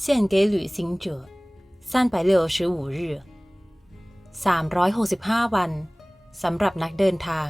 献给旅行者三百六十五日365 วันสำหรับนักเดินทาง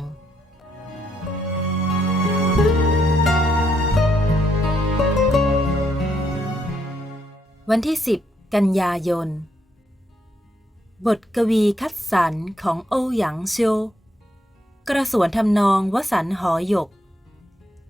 วันที่ 10 กันยายน บทกวีคัดสรรของโอหยางเซียวกระสวนทำนองวสันต์หอหยก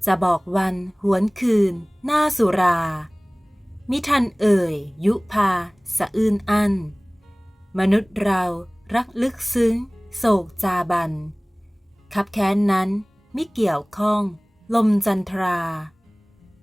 จะบอกวันหวนคืน หน้าสุรา มิทันเอ่ย ยุพา สะอื้นอันมนุษย์เรารักลึกซึ้ง โศกจาบัน คับแค้นนั้นมิเกี่ยวข้อง ลมจันทรา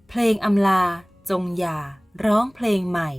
เพลงอำลาจงอย่าร้องเพลงใหม่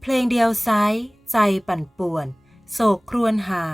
เพลงเดียวไซร้ใจปั่นป่วน โศกครวญหา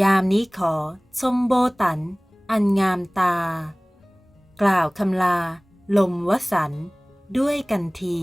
ยามนี้ขอชมโบตัน อันงามตา กล่าวคำลา ลมวสันต์ ด้วยกันที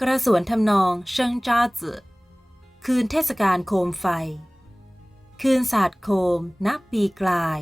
กระสวนทำนองเชิงจ้าจือคืนเทศกาลโคมไฟ คืนศาสตร์โคมณปีกลาย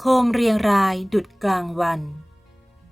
โคมเรียงรายดุดกลางวัน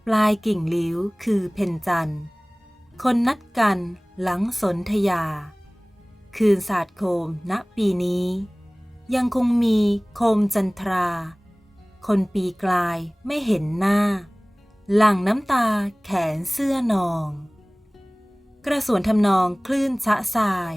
ปลายกิ่งลิ้วคือเพนจัน คนนัดกันหลังสนธยา คืนศาสตร์โคมณปีนี้ ยังคงมีโคมจันทรา คนปีกลายไม่เห็นหน้า หลั่งน้ำตาแขนเสื้อนอง กระสวนทำนองคลื่นชะสาย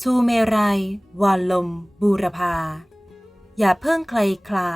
ชูเมรัย วานลม บูรพา อย่าเพิ่งใครคลา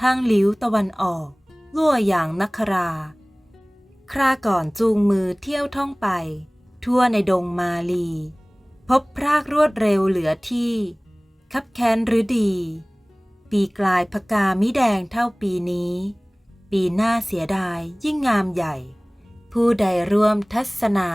ทางหลิวตะวันออกล่วอย่างนักครา คราก่อนจูงมือเที่ยวท่องไป ทั่วในดงมาลี พบพรากรวดเร็วเหลือที่ คับแค้นหรือดี ปีกลายพกามิแดงเท่าปีนี้ ปีหน้าเสียดายยิ่งงามใหญ่ ผู้ใดร่วมทัศนา